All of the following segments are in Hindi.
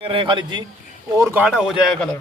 कर रहे हैं खालिद जी। और गाढ़ा हो जाएगा कलर।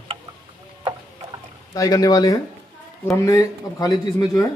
डाई करने वाले हैं। और हमने अब खालिद जी इसमें जो है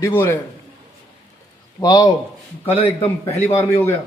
डिबो रहे हैं। वाओ, कलर एकदम पहली बार में हो गया।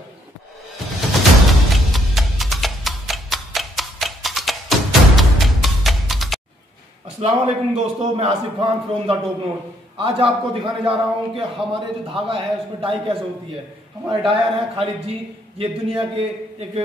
वालेकुम दोस्तों, मैं Asif Khan from the top note आज आपको दिखाने जा रहा हूँ कि हमारे जो धागा है, उसमें डाई कैसे होती है। हमारे डायर हैं खालिद जी ये दुनिया के एक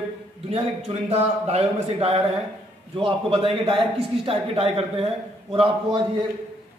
दुनिया के चुनिंदा डायर में से एक डायर हैं जो आपको बताएँगे डायर किस किस टाइप के डाई करते हैं और आपको आज ये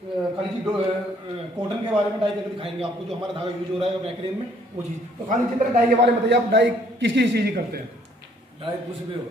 जी कॉटन के बारे में डाई करके दिखाएँगे आपको जो हमारा धागा यूज़ हो रहा है मैक्रेम में वो चीज़। तो खालिद जी डाई के बारे में बताइए आप डाई किस किस चीज़ करते हैं? डाई कुछ भी हो।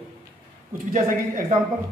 कुछ भी जैसा कि एग्ज़ाम्पल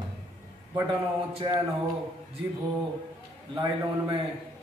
बटन हो चैन हो जीप हो लाइलॉन में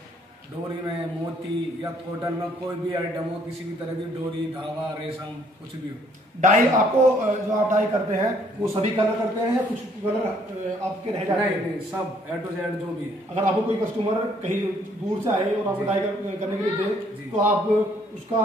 डोरी में मोती या कॉटन में कोई भी आइटम हो किसी भी तरह की डोरी धागा रेशम कुछ भी हो। डाई आपको जो आप डाई करते हैं वो सभी कलर करते हैं या कुछ कलर आपके रह जाते हैं? नहीं सब ए टू जेड जो भी है। अगर आपको कोई कस्टमर कहीं दूर से आए और आपको डाई करने के लिए दे तो आप उसका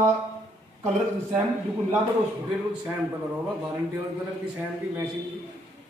कलर सेम बिल्कुल मिला दो उसको। बिल्कुल सेम कलर होगा गारंटी और कलर की सेम की मैचिंग की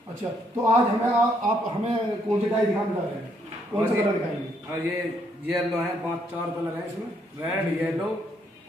अच्छा तो आज हमें आप हमें कौन सी डाई दिखाने जा रहे हैं? कौन सा कलर दिखाएँगे? हाँ ये येलो है पाँच चार कलर है इसमें रेड येलो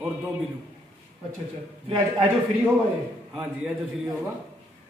और दो ब्लू अच्छा अच्छा। फिर एज एज फ्री होगा ये? हाँ जी ये जो फ्री होगा।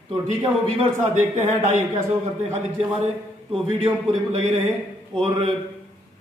तो ठीक है वो व्यूवर्स देखते हैं डाई कैसे वो करते हैं खालिद जी हमारे। तो वीडियो में पूरे लगे रहे और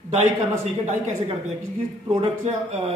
डाई करना सीखे डाई कैसे करते हैं किस किस प्रोडक्ट से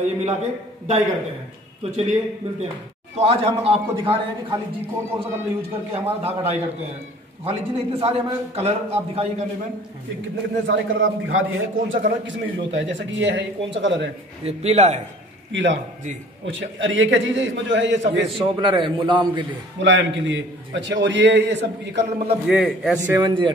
ये मिला के डाई करते हैं। तो चलिए मिलते हैं। तो आज हम आपको दिखा रहे हैं कि खालिद जी कौन कौन सा कलर यूज़ करके हमारा धागा डाई करते हैं। खालिद जी ने इतने सारे हमें कलर आप दिखाइए करने में कि कितने कितने सारे कलर आप दिखा दिए हैं। कौन सा कलर किसमें यूज़ होता है? जैसा कि ये है ये कौन सा कलर है? ये पीला है। पीला। जी। अच्छा और ये क्या चीज़ है? इसमें जो है ये सब ये शॉपनर है मुलायम के लिए। मुलायम के लिए। अच्छा और ये ये सब ये कलर मतलब ये एस सेवन जी है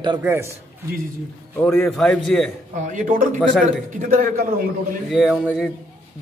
टर्केस जी जी जी। और ये फाइव जी है। हाँ ये टोटल कितने तरह, कितने तरह के कलर होंगे टोटल ये होंगे जी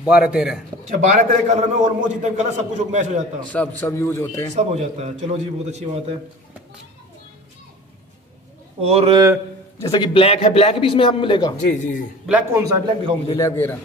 बारह तेरह। अच्छा बारह तेरह कलर में ऑलमोस्ट जितने भी कलर सब कुछ मैच हो जाता। है सब सब यूज़ होते हैं। सब हो जाता है। चलो जी बहुत अच्छी बात है। और जैसा कि ब्लैक है ब्लैक भी इसमें आप मिलेगा। जी जी जी। ब्लैक कौन सा है? ब्लैक दिखाओ मुझे। ब्लैक गेरा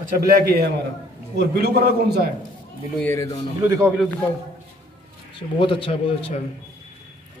अच्छा ब्लैक ही है हमारा। और ब्लू कलर कौन सा है? ब्लू ये दोनों। ब्लू दिखाओ ब्लू दिखाओ। अच्छा बहुत अच्छा है बहुत अच्छा है।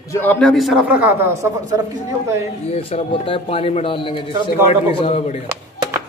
अच्छा आपने अभी सरफ रखा था। सरफ सरफ किस लिए होता है ये? ये सरफ होता है पानी में डाल लेंगे जिससे। बढ़िया।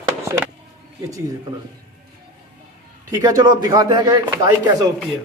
अच्छा, ये चीज़ है कलर ठीक है चलो अब दिखाते हैं कि डाई कैसे होती है।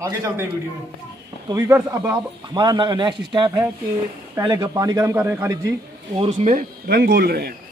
आगे चलते हैं वीडियो में। तो वीवर्स अब आप, हमारा नेक्स्ट स्टेप है कि पहले पानी गर्म कर रहे हैं खालिद जी, और उसमें रंग घोल रहे हैं।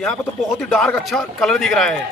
यहाँ पर तो बहुत ही डार्क अच्छा कलर दिख रहा है।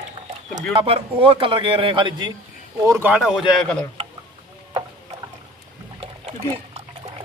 तो यहाँ पर और कलर घेर रहे हैं खालिद जी, और गाढ़ा हो जाएगा कलर क्योंकि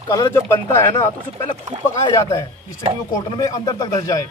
कलर जब बनता है ना तो उसे पहले खूब पकाया जाता है, जिससे कि वो कॉटन में अंदर तक धस जाए।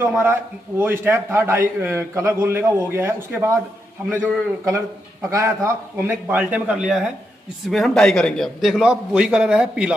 जो हमारा वो स्टेप था डाई कलर घोलने का वो हो गया है। उसके बाद हमने जो कलर पकाया था वो हमने एक बाल्टे में कर लिया है जिसमें हम डाई करेंगे अब। देख लो आप वही कलर है पीला।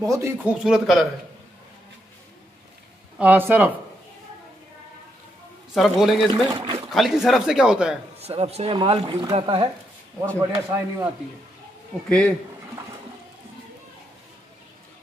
बहुत ही खूबसूरत कलर है। आ, सरफ। सरफ घोलेंगे इसमें। खाली जी सरफ से क्या होता है? सरफ से माल भीग जाता है और बढ़िया शाइनिंग आती है। ओके।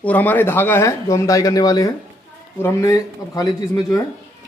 और हमारे धागा है जो हम डाई करने वाले हैं। और हमने अब खाली चीज़ में जो है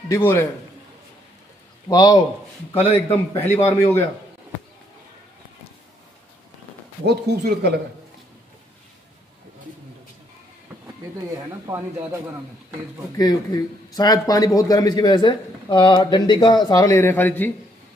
डिबो रहे हैं। वाओ कलर एकदम पहली बार में हो गया। बहुत खूबसूरत कलर है। ये तो ये है ना पानी ज़्यादा गर्म है तेज पानी। Okay okay. शायद पानी बहुत गर्म है इसकी वजह से डंडी का सहारा ले रहे हैं खालिद जी।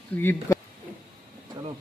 क्योंकि चलो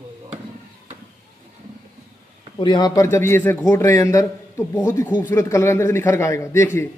और यहाँ पर जब ये इसे घोट रहे हैं अंदर तो बहुत ही खूबसूरत कलर अंदर से निखर के आएगा। देखिए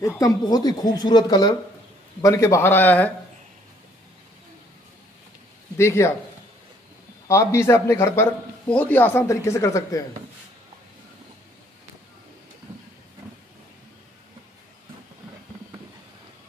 एकदम बहुत ही खूबसूरत कलर। बन के बाहर आया है। देखिए आप आप भी इसे अपने घर पर बहुत ही आसान तरीके से कर सकते हैं।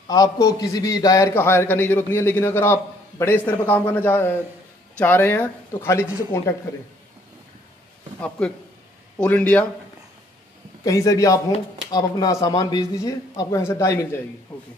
आपको किसी भी डायर का हायर करने की ज़रूरत नहीं है, लेकिन अगर आप बड़े स्तर पर काम करना चाह रहे हैं तो खाली जी से कांटेक्ट करें। आपको एक ऑल इंडिया कहीं से भी आप हों, आप अपना सामान भेज दीजिए, आपको यहाँ से डाई मिल जाएगी। ओके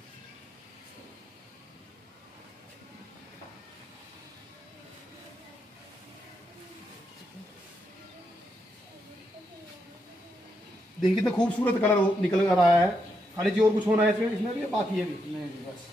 देखिए कितना खूबसूरत कलर निकल कर आया है। खाली जी और कुछ होना है इसमें इसमें भी बाकी है भी। नहीं बस।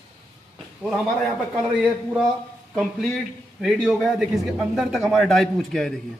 और हमारा यहाँ पर कलर ये पूरा कंप्लीट रेडी हो गया है। देखिए इसके अंदर तक हमारा डाई पूछ गया है देखिए।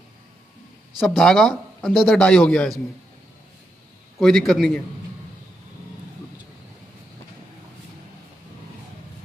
सब धागा अंदर तक डाई हो गया है इसमें। कोई दिक्कत नहीं है।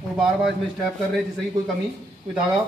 और बार बार इसमें स्टैप कर रहे हैं जिससे कि कोई कमी कोई धागा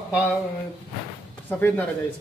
सफ़ेद ना रह जाए इस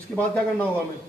उसके बाद क्या करना होगा हमें?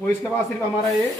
वो इसके बाद सिर्फ़ हमारा ये,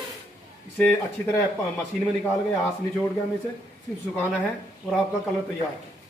इसे अच्छी तरह मशीन में निकाल के हाथ से निचोड़ के हमें इसे सिर्फ़ सुखाना है और आपका कलर तैयार है।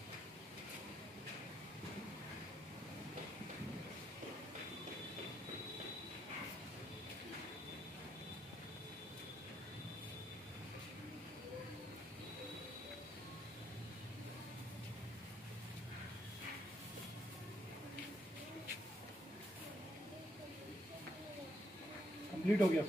कंप्लीट हो गया।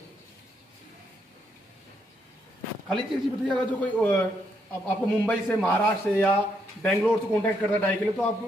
खाली चीज़ बताइएगा जो कोई आप, आपको मुंबई से महाराष्ट्र से या बेंगलोर से कांटेक्ट करता है डाई के लिए तो आप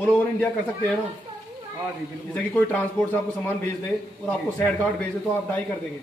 ऑल ओवर इंडिया कर सकते हैं ना? हाँ जी बिल्कुल। जैसे कि कोई ट्रांसपोर्ट से आपको सामान भेज दे और आपको सैड कार्ड भेज दे तो आप डाई कर देंगे।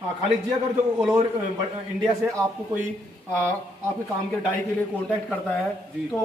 हाँ खालिद जी अगर जो ऑल ओवर इंडिया से आपको कोई आ, आपके काम के डाई के लिए कांटेक्ट करता है तो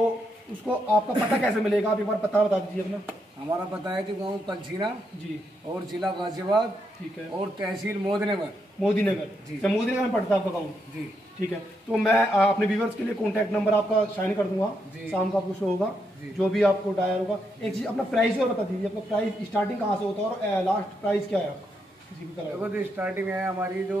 उसको आपका पता कैसे मिलेगा? आप एक बार पता बता दीजिए अपना। हमारा है कि गाँव पंचीना जी। और जिला गाजियाबाद ठीक है। और तहसील मोदनगर। मोदी नगर जी। अच्छा, मोदी नगर में पड़ता है आपका गाँव? जी। ठीक है। तो मैं अपने व्यूवर्स के लिए कॉन्टैक्ट नंबर आपका साइन कर दूँगा। शाम का आपको शो होगा। जी। भी आपको डायर होगा। एक चीज़ अपना प्राइस और बता दीजिए। अपना प्राइस स्टार्टिंग कहाँ से होता है और लास्ट प्राइस क्या है आपका? किसी भी कलर देखो जो स्टार्टिंग है हमारी जो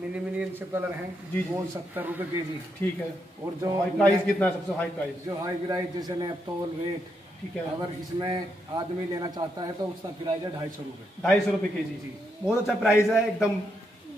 मिनी मिनी कलर है जी। वो सत्तर रुपए के जी ठीक है। और जो हाई प्राइस कितना है सबसे हाई प्राइस जो हाई प्राइस जैसे नेपतोल वेट ठीक है। अगर इसमें आदमी लेना चाहता है तो उसका प्राइस है ढाई सौ रुपये ढाई सौ रुपये के जी। जी बहुत अच्छा प्राइस है एकदम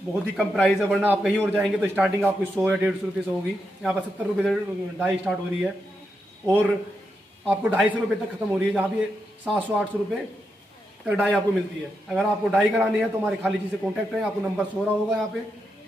बहुत ही कम प्राइस है वरना आप कहीं और जाएँगे तो स्टार्टिंग आपको सौ या डेढ़ सौ रुपये से होगी। यहाँ पर सत्तर रुपये से ढाई स्टार्ट हो रही है। और आपको ढाई सौ रुपये तक खत्म हो रही है जहाँ पे सात सौ आठ सौ रुपये तक डाई आपको मिलती है। अगर आपको डाई करानी है तो हमारे खाली जी से कॉन्टैक्ट करें आपको नंबर सो रहा होगा यहाँ पे।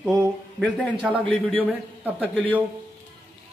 तो मिलते हैं इंशाल्लाह अगली वीडियो में। तब तक के लिए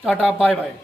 टाटा बाय बाय